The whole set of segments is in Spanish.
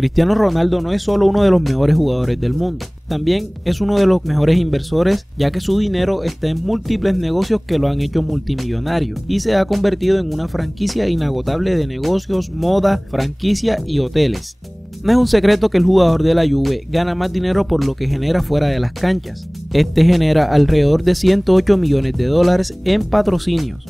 Cristiano Ronaldo no es solo uno de los mejores jugadores del mundo, también es uno de los mejores inversores ya que su dinero está en múltiples negocios que lo han hecho multimillonario y se ha convertido en una franquicia inagotable de negocios, moda, franquicia y hoteles. No es un secreto que el jugador de la Juve gana más dinero por lo que genera fuera de las canchas. Este genera alrededor de 108 millones de dólares en patrocinios.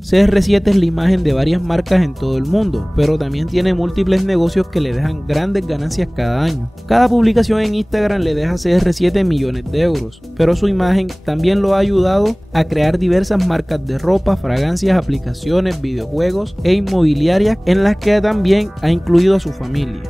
CR7 es la imagen de varias marcas en todo el mundo, pero también tiene múltiples negocios que le dejan grandes ganancias cada año. Cada publicación en Instagram le deja a CR7 millones de euros, pero su imagen también lo ha ayudado a crear diversas marcas de ropa, fragancias, aplicaciones, videojuegos e inmobiliarias en las que también ha incluido a su familia.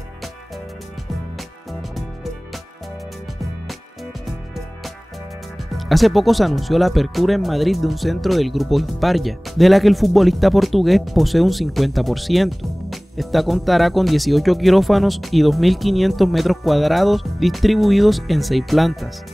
Hace poco se anunció la apertura en Madrid de un centro del grupo Hisparia, de la que el futbolista portugués posee un 50%. Esta contará con 18 quirófanos y 2.500 metros cuadrados distribuidos en 6 plantas.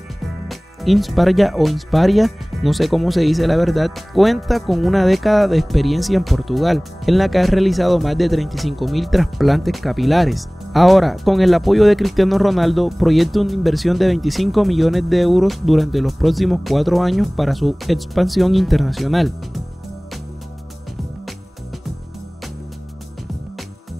Insparia o Insparia, no sé cómo se dice la verdad, cuenta con una década de experiencia en Portugal, en la que ha realizado más de 35.000 trasplantes capilares, Ahora, con el apoyo de Cristiano Ronaldo, proyecta una inversión de 25 millones de euros durante los próximos cuatro años para su expansión internacional.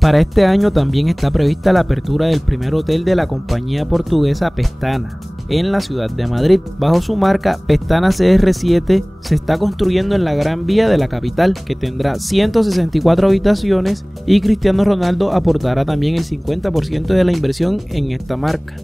Para este año también está prevista la apertura del primer hotel de la compañía portuguesa Pestana, en la ciudad de Madrid. Bajo su marca Pestana CR7 se está construyendo en la Gran Vía de la capital, que tendrá 164 habitaciones y Cristiano Ronaldo aportará también el 50% de la inversión en esta marca.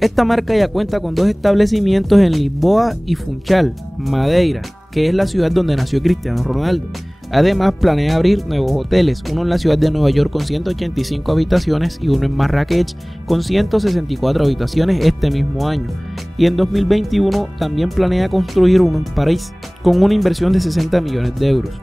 Esta marca ya cuenta con dos establecimientos en Lisboa y Funchal, Madeira, que es la ciudad donde nació Cristiano Ronaldo. Además, planea abrir nuevos hoteles, uno en la ciudad de Nueva York con 185 habitaciones y uno en Marrakech con 164 habitaciones este mismo año. Y en 2021 también planea construir uno en París con una inversión de 60 millones de euros.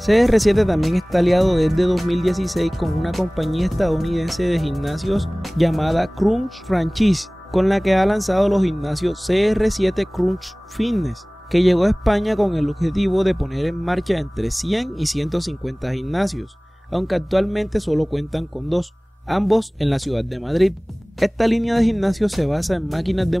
CR7 también está aliado desde 2016 con una compañía estadounidense de gimnasios llamada Crunch Franchise, con la que ha lanzado los gimnasios CR7 Crunch Fitness, que llegó a España con el objetivo de poner en marcha entre 100 y 150 gimnasios, aunque actualmente solo cuentan con dos, ambos en la ciudad de Madrid. Esta línea de gimnasio se basa en máquinas de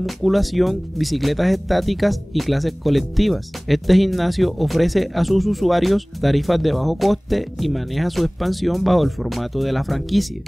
musculación, bicicletas estáticas y clases colectivas. Este gimnasio ofrece a sus usuarios tarifas de bajo coste y maneja su expansión bajo el formato de la franquicia.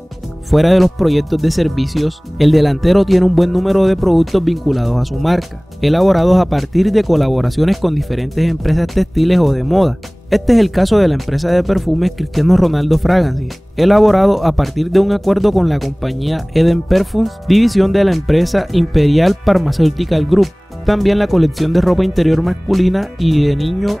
Fuera de los proyectos de servicios, el delantero tiene un buen número de productos vinculados a su marca, elaborados a partir de colaboraciones con diferentes empresas textiles o de moda. Este es el caso de la empresa de perfumes Cristiano Ronaldo Fragrances, elaborado a partir de un acuerdo con la compañía Eden Perfumes, división de la empresa Imperial Pharmaceutical Group, también la colección de ropa interior masculina y de niño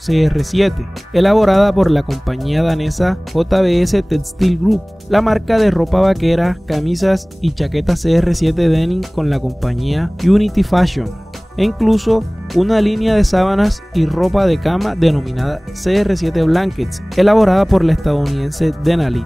CR7, elaborada por la compañía danesa JBS Textile Group, la marca de ropa vaquera, camisas y chaquetas CR7 Denim con la compañía Unity Fashion, e incluso una línea de sábanas y ropa de cama denominada CR7 Blankets, elaborada por la estadounidense Denali.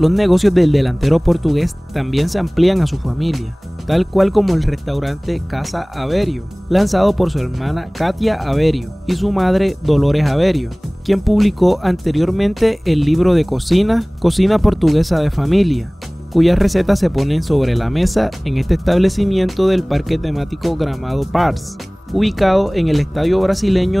Los negocios del delantero portugués también se amplían a su familia, tal cual como el restaurante Casa Averio, lanzado por su hermana Katia Averio y su madre Dolores Averio, quien publicó anteriormente el libro de cocina, Cocina Portuguesa de Familia, cuyas recetas se ponen sobre la mesa en este establecimiento del parque temático Gramado Pars, ubicado en el estadio brasileño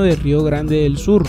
de Río Grande del Sur,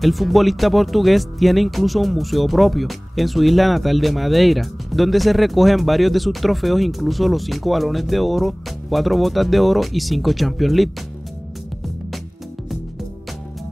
el futbolista portugués tiene incluso un museo propio en su isla natal de Madeira, donde se recogen varios de sus trofeos, incluso los 5 balones de oro, 4 botas de oro y 5 Champions League.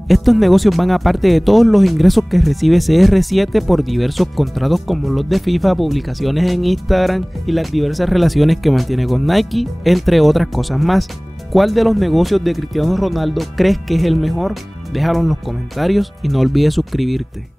Estos negocios van aparte de todos los ingresos que recibe CR7 por diversos contratos como los de FIFA, publicaciones en Instagram y las diversas relaciones que mantiene con Nike, entre otras cosas más. ¿Cuál de los negocios de Cristiano Ronaldo crees que es el mejor? Déjalo en los comentarios y no olvides suscribirte.